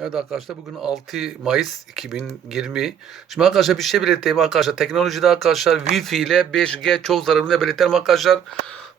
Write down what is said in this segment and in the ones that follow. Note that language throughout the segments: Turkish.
Evet arkadaşlar bugün 6 Mayıs 2020. Şimdi arkadaşlar bir şey belirteyim arkadaşlar. Teknolojide arkadaşlar Wi-Fi ile 5G çok zararlı belirtelim arkadaşlar.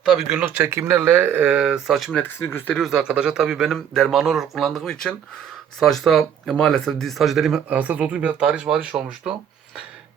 Tabii günlük çekimlerle e, saçımın etkisini gösteriyoruz arkadaşlar. Tabii benim dermanı olarak kullandığım için saçta e, maalesef saç derim hassas olduğu biraz tarih variş olmuştu.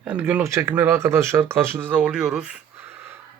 Yani günlük çekimler arkadaşlar karşınızda oluyoruz.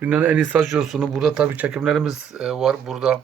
Dünyanın en iyi saç yosunu. Burada tabii çekimlerimiz e, var burada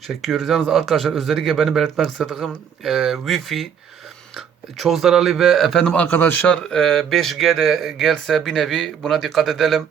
çekiyoruz. Yalnız arkadaşlar özellikle benim belirtmek istediğim e, Wi-Fi çok zararlı ve efendim arkadaşlar e, 5G de gelse bir nevi buna dikkat edelim.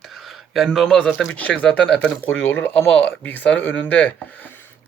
Yani normal zaten bir çiçek zaten efendim koruyor olur ama bilgisayarın önünde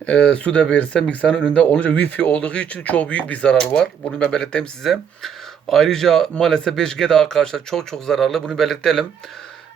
e, su da verirse bilgisayarın önünde olunca Wi-Fi olduğu için çok büyük bir zarar var. Bunu ben belirteyim size. Ayrıca maalesef 5G de arkadaşlar çok çok zararlı. Bunu belirtelim.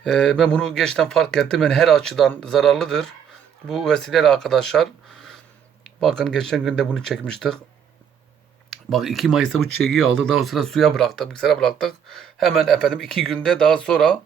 E, ben bunu geçten fark ettim. Yani her açıdan zararlıdır. Bu vesileyle arkadaşlar Bakın geçen gün de bunu çekmiştik. Bak 2 Mayıs'ta bu çiçeği aldık. Daha sonra suya bıraktık. Bilgisayara bıraktık. Hemen efendim 2 günde daha sonra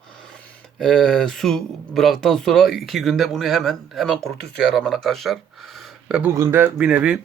e, su bıraktıktan sonra 2 günde bunu hemen hemen kurutup suya rağmen arkadaşlar. Ve bugün de bir nevi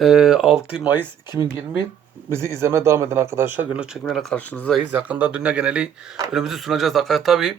e, 6 Mayıs 2020 bizi izleme devam edin arkadaşlar. Günlük çekimlerle karşınızdayız. Yakında dünya geneli önümüzü sunacağız. Tabii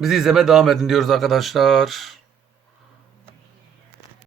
bizi izleme devam edin diyoruz arkadaşlar.